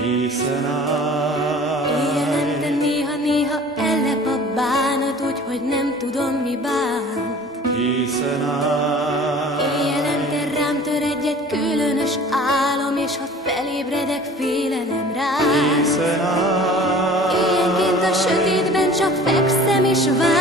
készen áll. Éjjelente néha-néha ellep a bánat, úgy, hogy nem tudom mi bánt. Készen áll. Éjjelente rám tör egy-egy különös álom, és ha felébredek, félelem rá. Készen áll. Éjjenként a sötétben csak fekszem és vár.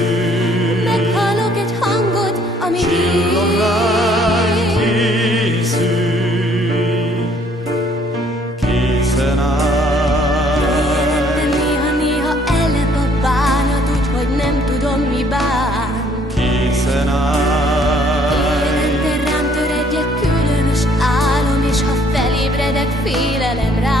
félelem rá.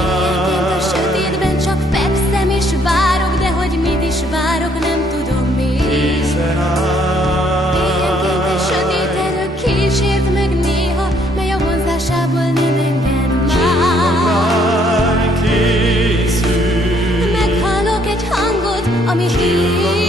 Éjként a sötétben csak fekszem és várok, de hogy mit is várok, nem tudom mi. Készen a sötét erő kísért meg néha, mely a vonzásából nem enged már. Meghalok egy hangot, ami hív.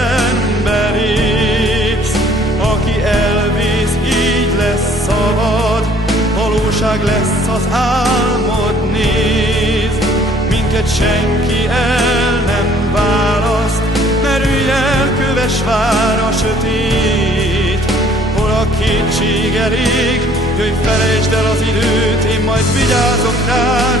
Szabadság lesz az álmod, nézd, minket senki el nem választ, merülj el, köves vár a sötét, hol a kétség elég, jöjj, felejtsd el az időt, én majd vigyázok rád,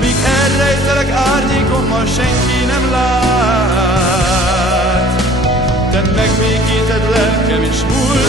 míg elrejtelek árnyékommal senki nem lát. Te megbékíted lelkem is múlt,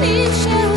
你却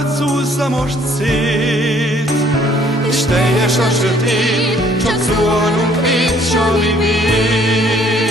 Hagyd szúszza most szét, és teljes a sötét, csak szólunk, mint Johnny Bee.